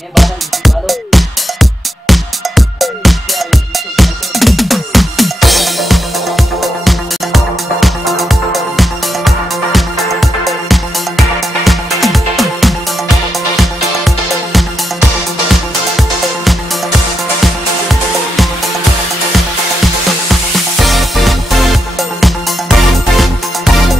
Yeah, bottom.